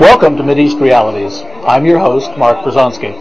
Welcome to Mideast Realities. I'm your host, Mark Bruzonsky.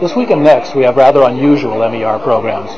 This week and next, we have rather unusual MER programs.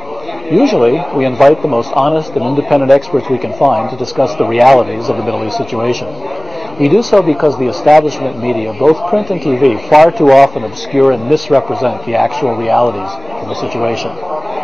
Usually, we invite the most honest and independent experts we can find to discuss the realities of the Middle East situation. We do so because the establishment media, both print and TV, far too often obscure and misrepresent the actual realities of the situation.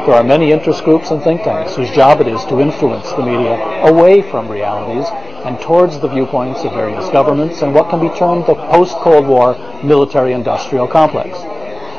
There are many interest groups and think tanks whose job it is to influence the media away from realities and towards the viewpoints of various governments and what can be termed the post-Cold War military-industrial complex.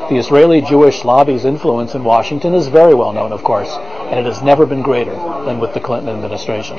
The Israeli Jewish lobby's influence in Washington is very well known, of course, and it has never been greater than with the Clinton administration.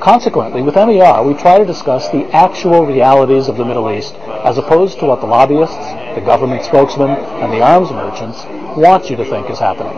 Consequently, with MER, we try to discuss the actual realities of the Middle East as opposed to what the lobbyists, the government spokesmen, and the arms merchants want you to think is happening.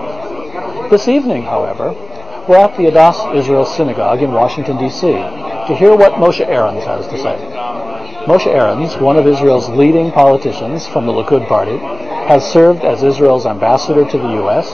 This evening, however, we're at the Adass Israel Synagogue in Washington, D.C. to hear what Moshe Arens has to say. Moshe Arens, one of Israel's leading politicians from the Likud party, has served as Israel's ambassador to the U.S.,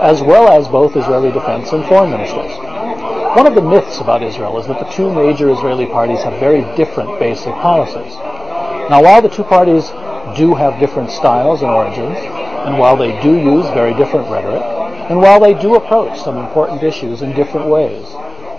as well as both Israeli defense and foreign ministers. One of the myths about Israel is that the two major Israeli parties have very different basic policies. Now, while the two parties do have different styles and origins, and while they do use very different rhetoric, and while they do approach some important issues in different ways,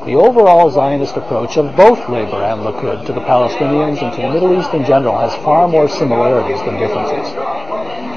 the overall Zionist approach of both Labor and Likud to the Palestinians and to the Middle East in general has far more similarities than differences.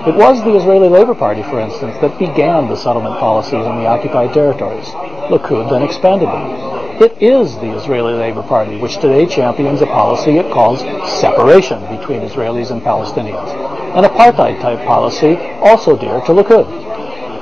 It was the Israeli Labor Party, for instance, that began the settlement policies in the occupied territories. Likud then expanded them. It is the Israeli Labor Party which today champions a policy it calls separation between Israelis and Palestinians, an apartheid-type policy also dear to Likud.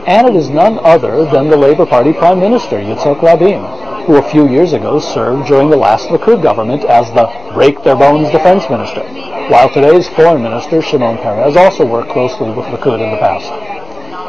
And it is none other than the Labor Party Prime Minister, Yitzhak Rabin, who a few years ago served during the last Likud government as the break their bones defense minister while today's foreign minister, Shimon Peres, also worked closely with Likud in the past.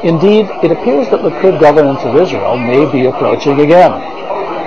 Indeed, it appears that Likud governance of Israel may be approaching again.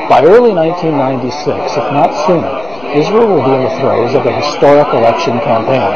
By early 1996, if not sooner, Israel will be in the throes of a historic election campaign,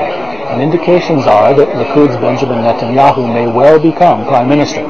and indications are that Likud's Benjamin Netanyahu may well become prime minister.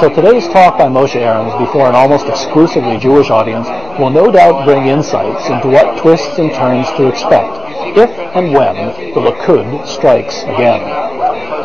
So today's talk by Moshe Arens before an almost exclusively Jewish audience will no doubt bring insights into what twists and turns to expect if and when the Likud strikes again.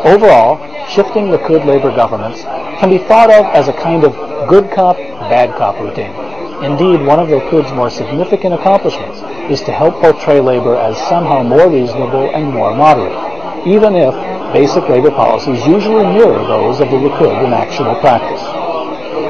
Overall, shifting Likud labor governments can be thought of as a kind of good cop, bad cop routine. Indeed, one of Likud's more significant accomplishments is to help portray labor as somehow more reasonable and more moderate, even if basic labor policies usually mirror those of the Likud in actual practice.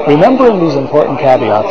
Remembering these important caveats,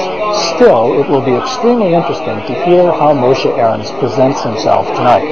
still it will be extremely interesting to hear how Moshe Arens presents himself tonight.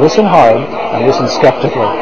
Listen hard and listen skeptically,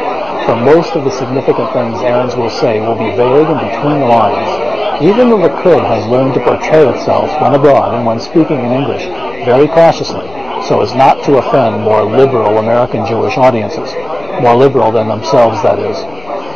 for most of the significant things Arens will say will be vague and between the lines. Even the Likud has learned to portray itself when abroad and when speaking in English very cautiously, so as not to offend more liberal American Jewish audiences, more liberal than themselves, that is.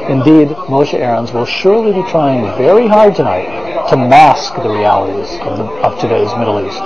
Indeed, Moshe Arens will surely be trying very hard tonight to mask the realities of, the, of today's Middle East.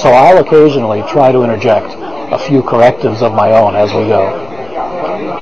So I'll occasionally try to interject a few correctives of my own as we go.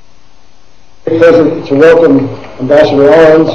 Pleasure to welcome Ambassador Arens,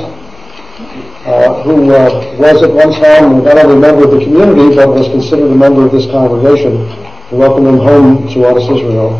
uh, who uh, was at one time not only a member of the community, but was considered a member of this congregation, to welcome him home to Adass Israel,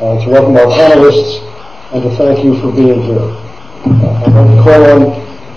uh, to welcome our panelists, and to thank you for being here. Uh, I'd like to call on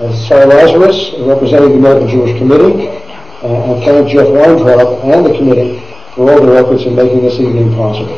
uh, Sarah Lazarus, representing the American Jewish Committee, uh, and thank Jeff Weintraub and the committee for all their efforts in making this evening possible.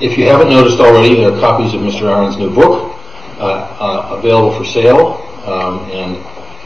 If you haven't noticed already, there are copies of Mr. Arens' new book uh, available for sale, um, and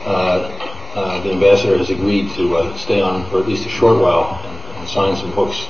uh, the ambassador has agreed to uh, stay on for at least a short while and, and sign some books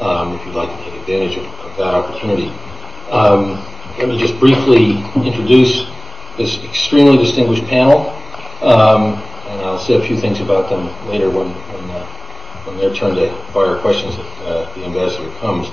um, if you'd like to take advantage of, of that opportunity. Um, let me just briefly introduce this extremely distinguished panel, um, and I'll say a few things about them later when, when, uh, when their turn to fire questions if uh, the ambassador comes.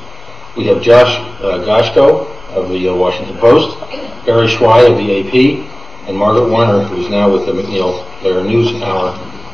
We have Josh uh, Goshko of the uh, Washington Post, Barry Schweid of the AP, and Margaret Warner, who is now with the MacNeil Lehrer News Hour,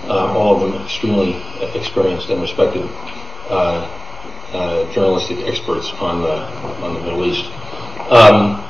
uh, all of them extremely experienced and respected uh, journalistic experts on the, on the Middle East. Um,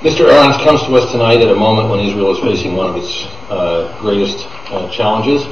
Mr. Arens comes to us tonight at a moment when Israel is facing one of its uh, greatest uh, challenges.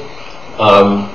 Um,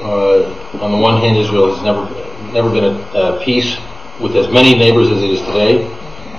uh, on the one hand, Israel has never never been at peace with as many neighbors as it is today.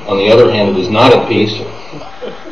On the other hand, it is not at peace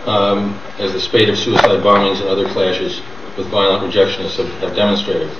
um, as the spate of suicide bombings and other clashes with violent rejectionists have demonstrated.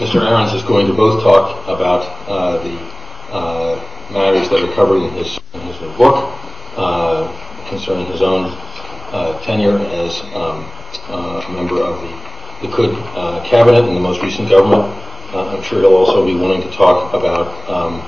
Mr. Arens is going to both talk about uh, the uh, matters that are covered in his, in his new book uh, concerning his own uh, tenure as um, uh, a member of the uh, cabinet in the most recent government. I'm sure he'll also be wanting to talk about um,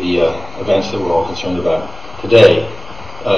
the events that we're all concerned about today.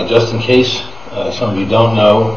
Just in case some of you don't know,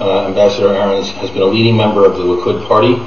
Ambassador Arens has been a leading member of the Likud party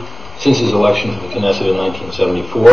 since his election to the Knesset in 1974,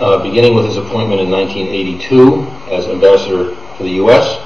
uh, beginning with his appointment in 1982 as ambassador to the U.S.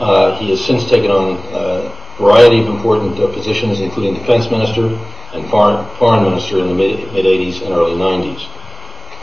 Uh, he has since taken on a variety of important uh, positions, including defense minister and foreign, foreign minister in the mid, mid 80s and early 90s.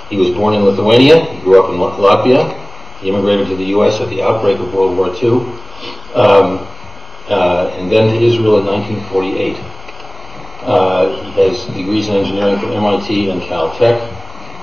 He was born in Lithuania. He grew up in Latvia. He immigrated to the U.S. at the outbreak of World War II, um, uh, and then to Israel in 1948. Uh, he has degrees in engineering from MIT and Caltech.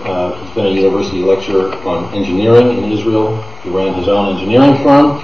Uh, he's been a university lecturer on engineering in Israel. He ran his own engineering firm.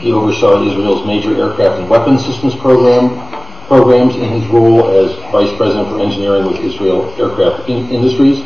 He oversaw Israel's major aircraft and weapons systems program programs in his role as vice president for engineering with Israel Aircraft in- Industries.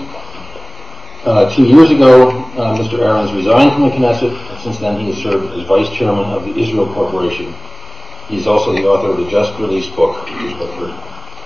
Uh, two years ago, uh, Mr. Arens resigned from the Knesset, and since then he has served as vice chairman of the Israel Corporation. He's also the author of the just released book,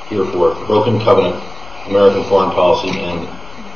here for, Broken Covenant, American Foreign Policy and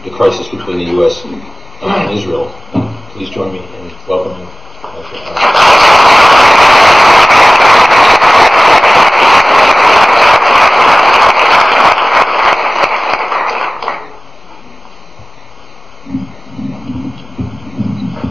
the Crisis Between the U.S. and Israel. Please join me in welcoming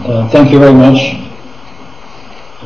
Uh, Thank you very much.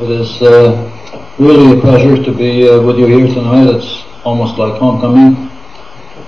It is uh, really a pleasure to be uh, with you here tonight. It's almost like homecoming,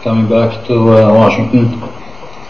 coming back to uh, Washington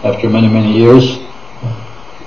after many, many years.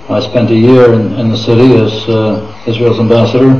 I spent a year in, in the city as uh, Israel's ambassador.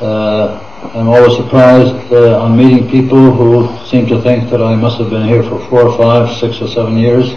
Uh, I'm always surprised uh, on meeting people who seem to think that I must have been here for four or five, six or seven years.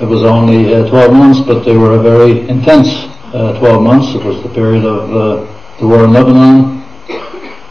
It was only uh, 12 months, but they were a very intense uh, 12 months. It was the period of the war in Lebanon.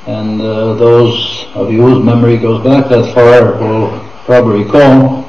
And uh, those of you whose memory goes back that far will probably recall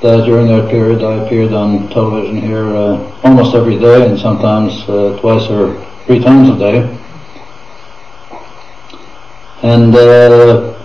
that during that period I appeared on television here uh, almost every day and sometimes uh, twice or three times a day. And uh,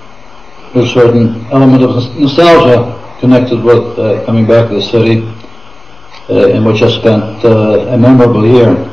there's a certain element of nostalgia connected with uh, coming back to the city uh, in which I spent a memorable year.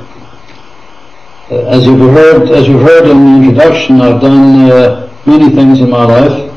Uh, as you've heard, as you've heard in the introduction, I've done uh, many things in my life.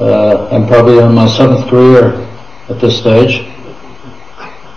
Uh, I'm probably on my seventh career at this stage,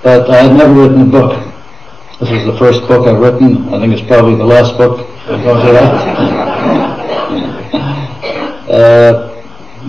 but I had never written a book. This is the first book I've written. I think it's probably the last book I'm going to write.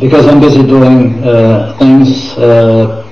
because I'm busy doing uh, things, uh,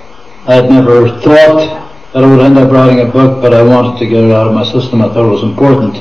I had never thought that I would end up writing a book, but I wanted to get it out of my system. I thought it was important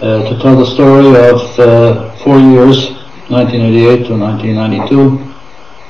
uh, to tell the story of uh, four years, 1988 to 1992,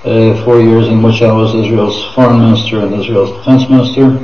uh, four years in which I was Israel's foreign minister and Israel's defense minister.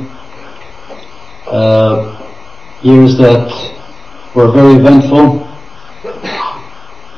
Uh, years that were very eventful,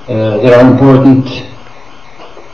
uh, that are important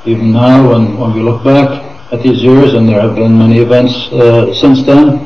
even now when, when we look back at these years, and there have been many events uh, since then.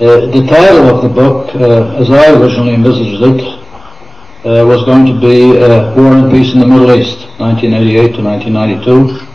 Uh, the title of the book, uh, as I originally envisaged it, uh, was going to be uh, War and Peace in the Middle East, 1988 to 1992.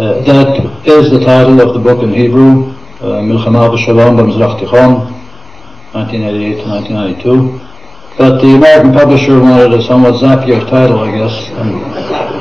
Uh, that is the title of the book in Hebrew, Milchama v'Shalom Tichon, 1988 to 1992. But the American publisher wanted a somewhat zappier title, I guess.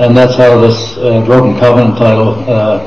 And, that's how this uh, Broken Covenant title uh,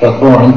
got born.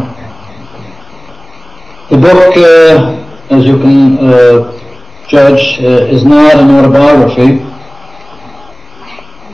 The book, uh, as you can uh, judge, uh, is not an autobiography.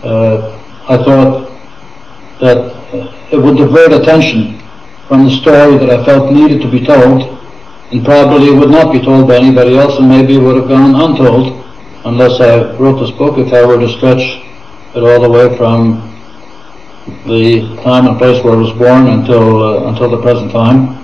Uh, I thought that it would divert attention from the story that I felt needed to be told, and probably would not be told by anybody else, and maybe would have gone untold unless I wrote this book. If I were to stretch it all the way from the time and place where I was born until uh, until the present time.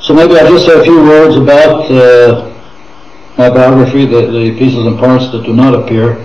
So maybe I'll just say a few words about uh, my biography, the, the pieces and parts that do not appear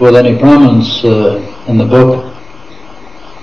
with any prominence uh, in the book.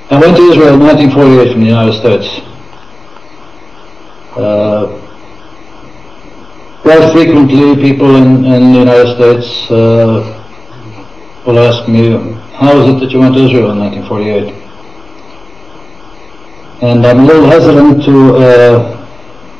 I went to Israel in 1948 from the United States. Uh, quite frequently, people in, in the United States uh, will ask me, how is it that you went to Israel in 1948? And I'm a little hesitant to uh,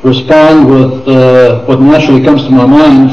respond with uh, what naturally comes to my mind,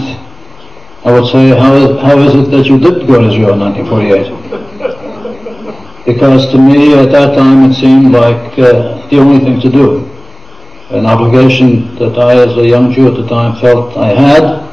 I would say, how, how is it that you did go to Israel in 1948? Because to me, at that time, it seemed like uh, the only thing to do. An obligation that I, as a young Jew at the time, felt I had.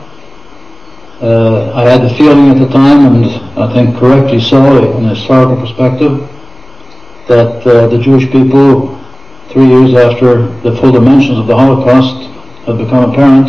Uh, I had the feeling at the time, and I think correctly so, in a historical perspective, that uh, the Jewish people three years after the full dimensions of the Holocaust had become apparent,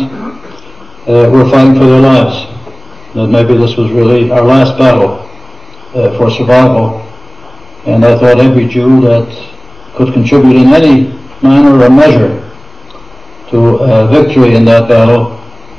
uh, were fighting for their lives. That maybe this was really our last battle uh, for survival. And I thought every Jew that could contribute in any manner or measure to uh, victory in that battle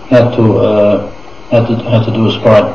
had to, uh, had to, had to do his part.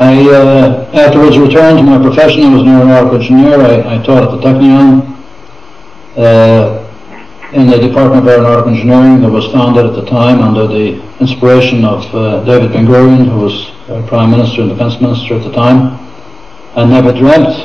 I uh, afterwards returned to my profession. I was an aeronautical engineer. I, I taught at the Technion uh, in the Department of Aeronautical Engineering that was founded at the time under the inspiration of uh, David Ben Gurion, who was uh, Prime Minister and Defense Minister at the time. I never dreamt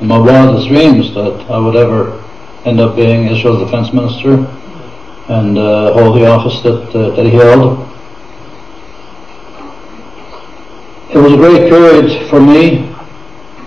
in my wildest dreams that I would ever end up being Israel's Defense Minister and uh, the office that, uh, that he held. It was a great period for me,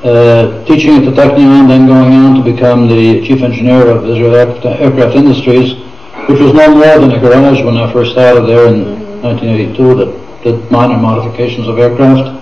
uh, teaching at the Technion, then going on to become the chief engineer of Israel Aircraft Industries, which was no more than a garage when I first started there in 1982 that did minor modifications of aircraft.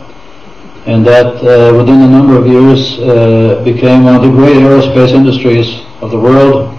And that uh, within a number of years uh, became one of the great aerospace industries of the world.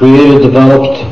Uh, created, developed,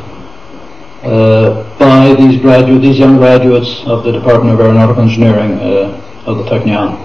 uh, by these graduate, these young graduates of the Department of Aeronautical Engineering uh, of the Technion.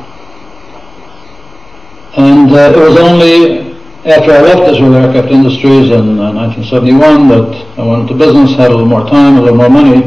And uh, it was only after I left Israel Aircraft Industries in 1971 that I went into business, had a little more time, a little more money,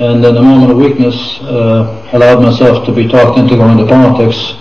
and in a moment of weakness uh, allowed myself to be talked into going into politics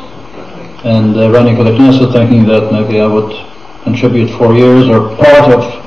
and uh, running for the Knesset thinking that maybe I would contribute four years or part of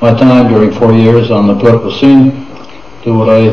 my time during four years on the political scene, do what I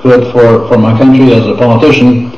could for, for my country as a politician,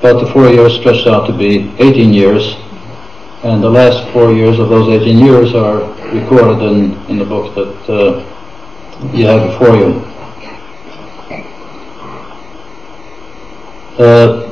but the four years stretched out to be 18 years, and the last four years of those 18 years are recorded in, in the book that uh, you have before you. Uh,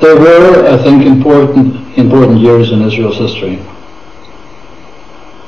there were, I think, important, important years in Israel's history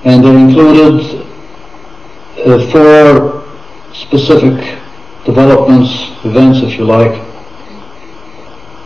and they included uh, four specific developments, events if you like.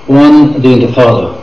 One, the Intifada.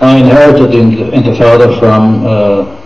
I inherited the Intifada from uh,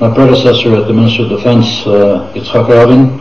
my predecessor at the Ministry of Defense, uh, Yitzhak Rabin.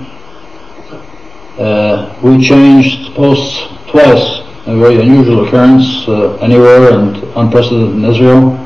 Uh, we changed posts twice, a very unusual occurrence uh, anywhere and unprecedented in Israel.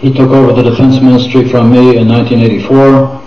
He took over the defense ministry from me in 1984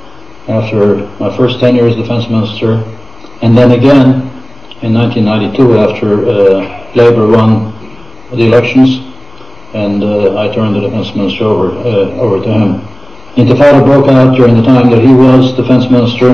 after my first tenure as defense minister, and then again in 1992 after uh, Labour won the elections, and uh, I turned the defense minister over uh, over to him. Intifada broke out during the time that he was defense minister.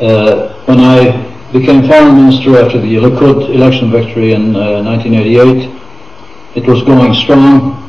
Uh, when I became foreign minister after the Likud election victory in 1988, uh, it was going strong.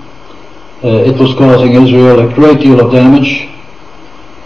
Uh, it was causing Israel a great deal of damage.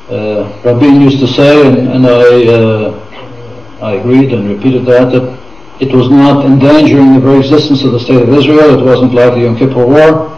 Uh, Rabin used to say, and, and I, uh, I agreed and repeated that, that it was not endangering the very existence of the State of Israel. It wasn't like the Yom Kippur War.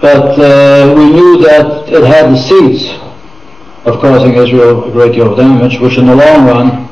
But uh, we knew that it had the seeds of causing Israel a great deal of damage, which in the long run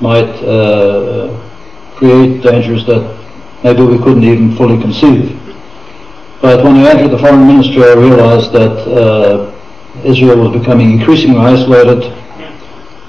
might uh, create dangers that maybe we couldn't even fully conceive. But when I entered the foreign ministry, I realized that uh, Israel was becoming increasingly isolated,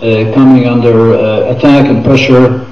uh, coming under uh, attack and pressure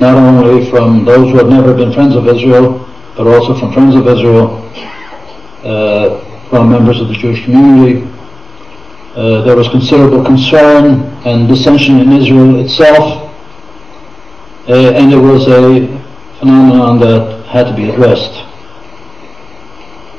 not only from those who had never been friends of Israel, but also from friends of Israel, uh, from members of the Jewish community. Uh, there was considerable concern and dissension in Israel itself, uh, and it was a phenomenon that had to be addressed.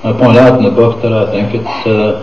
I point out in the book that I think it, uh,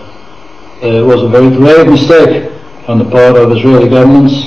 it was a very grave mistake on the part of Israeli governments,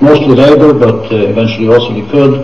mostly Labour, but uh, eventually also Likud,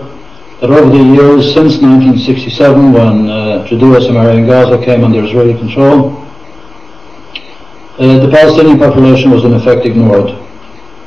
that over the years since 1967, when uh, Judea, Samaria, and Gaza came under Israeli control, uh, the Palestinian population was in effect ignored.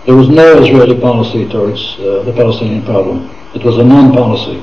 There was no Israeli policy towards uh, the Palestinian problem. It was a non-policy.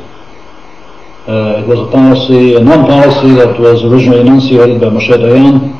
Uh, it was a policy, a non-policy that was originally enunciated by Moshe Dayan,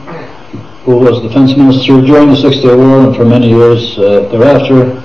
who was defense minister during the Six Day War and for many years uh, thereafter,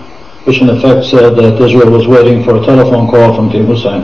which in effect said that Israel was waiting for a telephone call from King Hussein.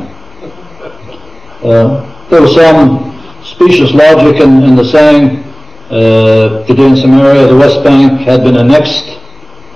Uh, there was some specious logic in, in the saying, uh, Judea Samaria, the West Bank, had been annexed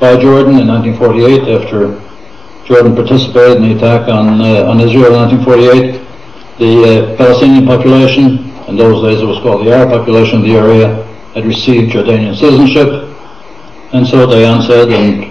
by Jordan in 1948 after Jordan participated in the attack on, uh, on Israel in 1948. The uh, Palestinian population, in those days it was called the Arab population of the area, had received Jordanian citizenship, and so Dayan said, and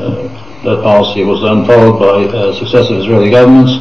uh, that policy was then followed by uh, successive Israeli governments.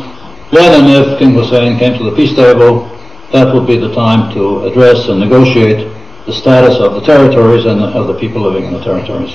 When and if King Hussein came to the peace table, that would be the time to address and negotiate the status of the territories and of the people living in the territories.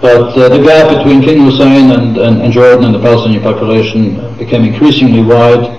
But uh, the gap between King Hussein and, and, and, Jordan and the Palestinian population became increasingly wide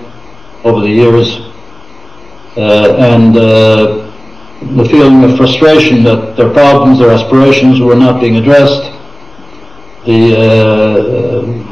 over the years, uh, and uh, the feeling of frustration that their problems, their aspirations were not being addressed, the uh,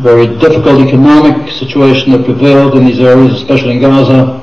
very difficult economic situation that prevailed in these areas, especially in Gaza,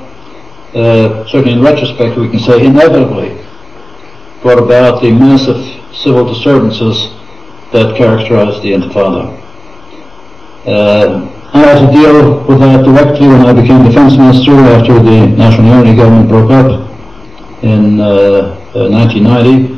uh, certainly in retrospect we can say inevitably brought about the massive civil disturbances that characterized the Intifada. Uh, I had to deal with that directly when I became defense minister after the National Unity government broke up in uh, 1990 uh,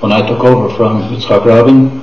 when I took over from Yitzhak Rabin.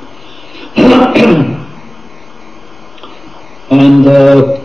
and uh,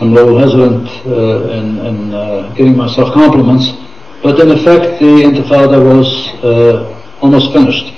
I'm a little hesitant uh, in, in uh, giving myself compliments, but in effect the Intifada was uh, almost finished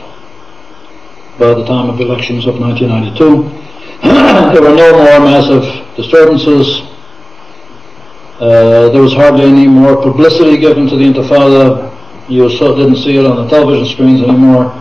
by the time of elections of 1992. there were no more massive disturbances uh, there was hardly any more publicity given to the Intifada. You so didn't see it on the television screens anymore.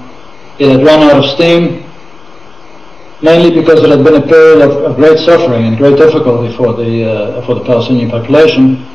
It had run out of steam, mainly because it had been a period of, of great suffering and great difficulty for the uh, for the Palestinian population,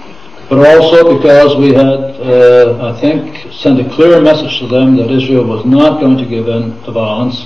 but also because we had, uh, I think, sent a clear message to them that Israel was not going to give in to violence,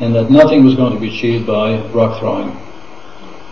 and that nothing was going to be achieved by rock throwing.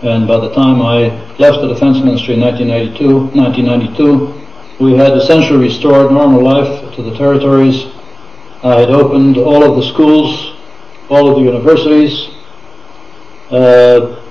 And by the time I left the Defense Ministry in 1992, 1992 we had essentially restored normal life to the territories. I had opened all of the schools, all of the universities. Uh,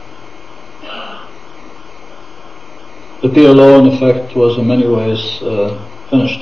the PLO, in effect, was in many ways uh, finished,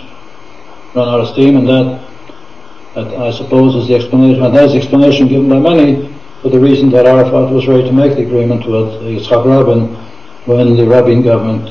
run out of steam, and that, that, I suppose, is the explanation. And that is the explanation given by many for the reason that Arafat was ready to make the agreement with Yitzhak Rabin when the Rabin government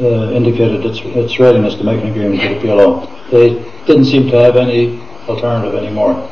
uh, indicated its, its readiness to make an agreement with the PLO. They didn't seem to have any alternative anymore.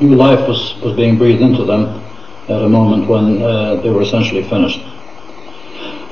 New life was, was being breathed into them at a moment when uh, they were essentially finished.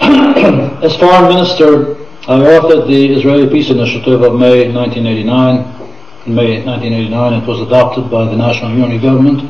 As foreign minister, I authored the Israeli Peace Initiative of May 1989. In May 1989, it was adopted by the National Unity Government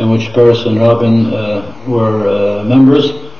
in which Peres and Rabin uh, were uh, members.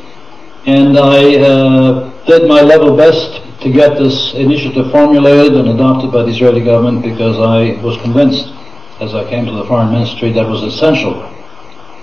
And I uh, did my level best to get this initiative formulated and adopted by the Israeli government because I was convinced as I came to the foreign ministry that it was essential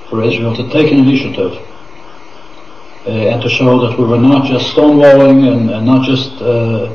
for Israel to take an initiative uh, and to show that we were not just stonewalling and, and not just uh,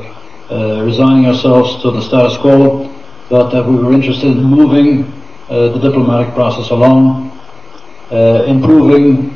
uh, resigning ourselves to the status quo, that we were interested in moving the diplomatic process along uh, improving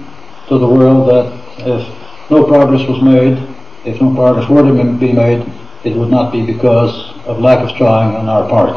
to the world that if no progress was made, if no progress were to be made, it would not be because of lack of trying on our part.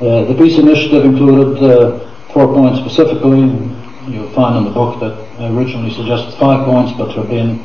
Uh, the peace initiative included uh, four points specifically, You'll find in the book that I originally suggested five points, but Rabin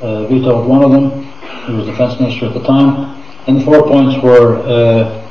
uh, vetoed one of them. He was defense minister at the time. And the four points were uh,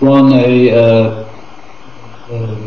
one, a uh,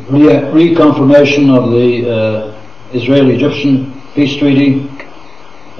re- reconfirmation of the uh, Israeli-Egyptian peace treaty,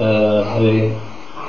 uh, a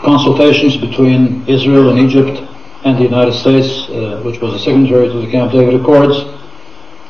consultations between Israel and Egypt and the United States, uh, which was a signatory to the Camp David Accords,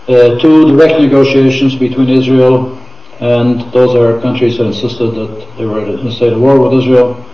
uh, two direct negotiations between Israel and those are countries that insisted that they were in a state of war with Israel.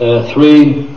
Uh, three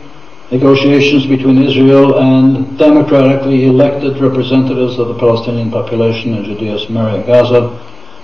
negotiations between Israel and democratically elected representatives of the Palestinian population in Judea, Samaria, and Gaza,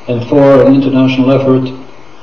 and for an international effort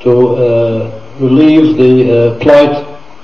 to uh, relieve the uh, plight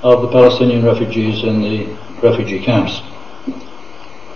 of the Palestinian refugees in the refugee camps.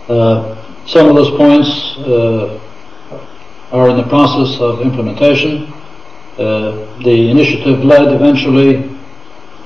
Uh, some of those points uh, are in the process of implementation. Uh, the initiative led eventually,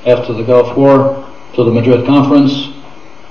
after the Gulf War, to the Madrid Conference.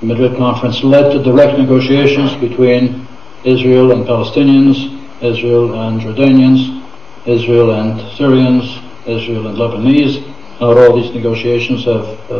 The Madrid Conference led to direct negotiations between Israel and Palestinians, Israel and Jordanians, Israel and Syrians, Israel and Lebanese. Not all these negotiations have uh,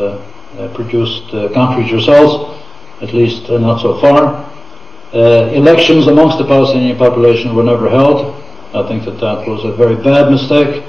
uh, produced uh, concrete results, at least uh, not so far. Uh, elections amongst the Palestinian population were never held. I think that that was a very bad mistake,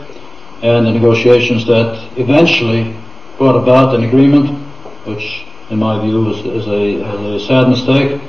and the negotiations that eventually brought about an agreement which in my view is, a, is a, sad mistake,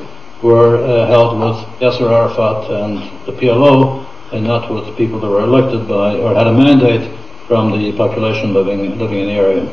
were uh, held with Yasser Arafat and the PLO and not with the people that were elected by or had a mandate from the population living, living in the area.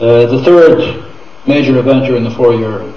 Uh, the third major event during the four-year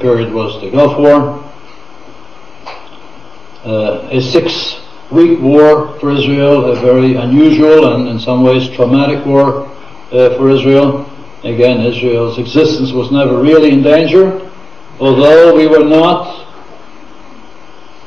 period was the Gulf War, uh, a six-week war for Israel, a very unusual and in some ways traumatic war uh, for Israel. Again, Israel's existence was never really in danger, although we were not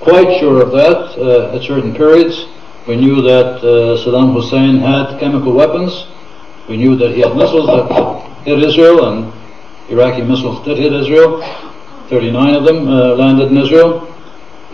quite sure of that uh, at certain periods. We knew that uh, Saddam Hussein had chemical weapons. We knew that he had missiles that hit Israel, and Iraqi missiles did hit Israel. 39 of them uh, landed in Israel.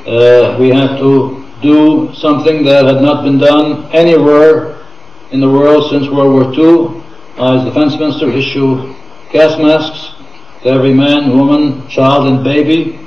Uh, we had to do something that had not been done anywhere in the world since World War II as defense minister, issue gas masks to every man, woman, child, and baby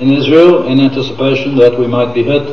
in Israel in anticipation that we might be hit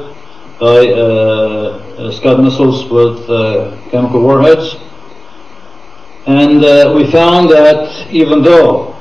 by uh, uh, Scud missiles with uh, chemical warheads. And uh, we found that even though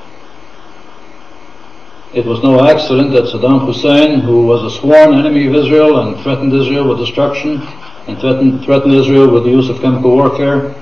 it was no accident that Saddam Hussein, who was a sworn enemy of Israel and threatened Israel with destruction and threatened, threatened Israel with the use of chemical warfare,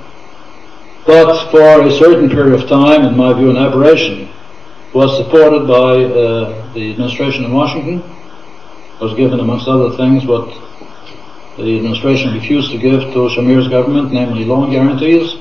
but for a certain period of time, in my view, an aberration, was supported by uh, the administration in Washington, was given, amongst other things, what the administration refused to give to Shamir's government, namely loan guarantees,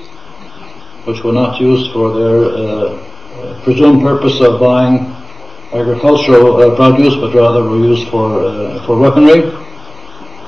which were not used for their uh, presumed purpose of buying agricultural uh, produce, but rather were used for, uh, for weaponry.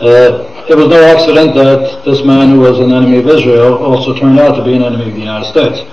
Uh, it was no accident that this man who was an enemy of Israel also turned out to be an enemy of the United States.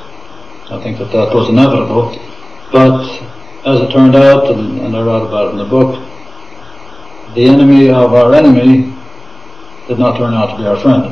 I think that that was inevitable. But as it turned out, and, and I wrote about it in the book, the enemy of our enemy did not turn out to be our friend.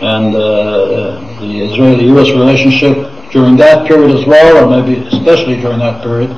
And uh, the Israeli-U.S. relationship during that period as well, or maybe especially during that period,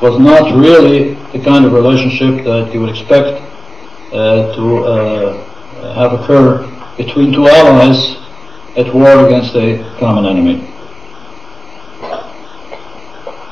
was not really the kind of relationship that you would expect uh, to uh, have occur between two allies at war against a common enemy.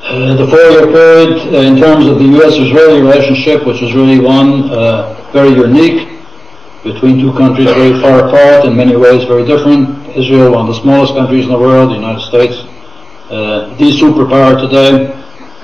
Uh, the four-year period, uh, in terms of the U.S.-Israeli relationship, which is really one uh, very unique between two countries very far apart, in many ways very different. Israel, one of the smallest countries in the world, the United States, uh, the superpower today,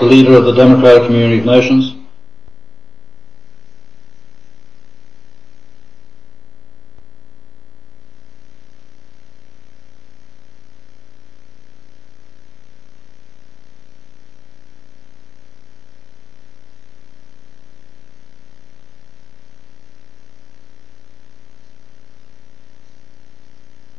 the leader of the Democratic Community of Nations.